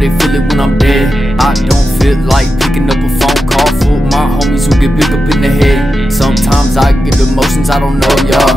they feel it when I'm dead. I don't feel like picking up a phone call for my homies who get big up in the head. Sometimes I get emotions I don't know y'all,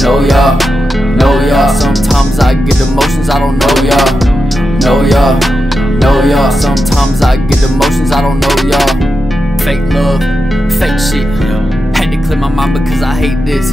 know y'all, know y'all. Sometimes I get emotions I don't know y'all, know y'all, know y'all. Sometimes I get emotions I don't know y'all. Fake love, fake shit. Had to clear my mind because I hate this.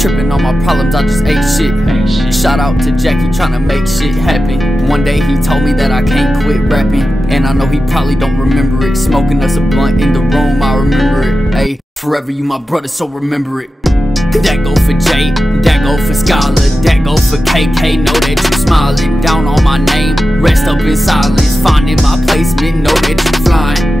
Tripping on my problems, I just ate shit. Shout out to Jackie trying to make shit happen. One day he told me that I can't quit rapping. And I know he probably don't remember it. Smoking us a blunt in the room, I remember it. Ayy, forever you my brother, so remember it. That go for Jay, that go for Scholar, that go for KK. Know that you smiling down on my name. Rest up in silence, finding my placement. Know that you flying.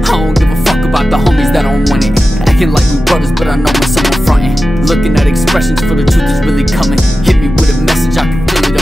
I don't give a fuck about the homies that don't want it. Acting like we brothers, but I know when someone frontin'. Looking at expressions for the truth is really coming. Hit me with a message, I can feel it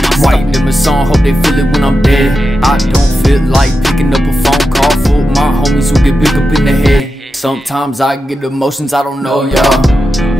my song, hope they feel it when I'm dead. I don't feel like picking up a phone call for my homies who get big up in the head. Sometimes I get emotions I don't know y'all,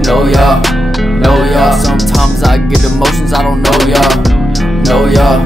know y'all, know y'all. Sometimes I get emotions I don't know y'all, know y'all,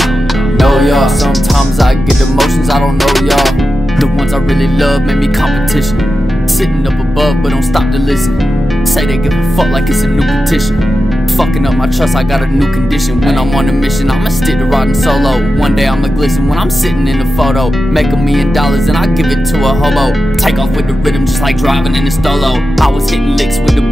know y'all. Sometimes I get emotions I don't know y'all. The ones I really love make me competition. Sitting up above, but don't stop to listen. Say they give a fuck like it's a new petition. Fucking up my trust, I got a new condition. When I'm on a mission, I'ma stick to riding solo. One day I'ma glisten when I'm sitting in a photo. Make a million dollars and I give it to a hobo. Take off with the rhythm just like driving in a stolo. I was hitting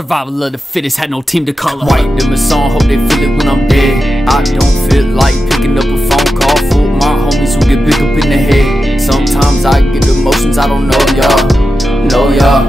Survival of the fittest, had no team to call up. Write them a song, hope they feel it when I'm dead. I don't feel like picking up a phone call for my homies who get big up in the head. Sometimes I get emotions I don't know y'all, know y'all,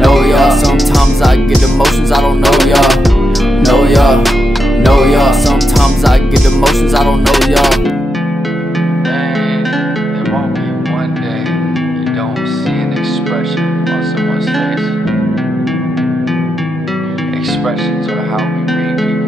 know y'all. Sometimes I get emotions I don't know y'all, know y'all, know y'all. Sometimes I get emotions I don't know y'all. expressions or how we read people.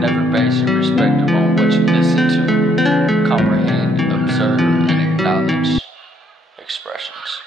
Never base your perspective on what you listen to, comprehend, observe, and acknowledge expressions.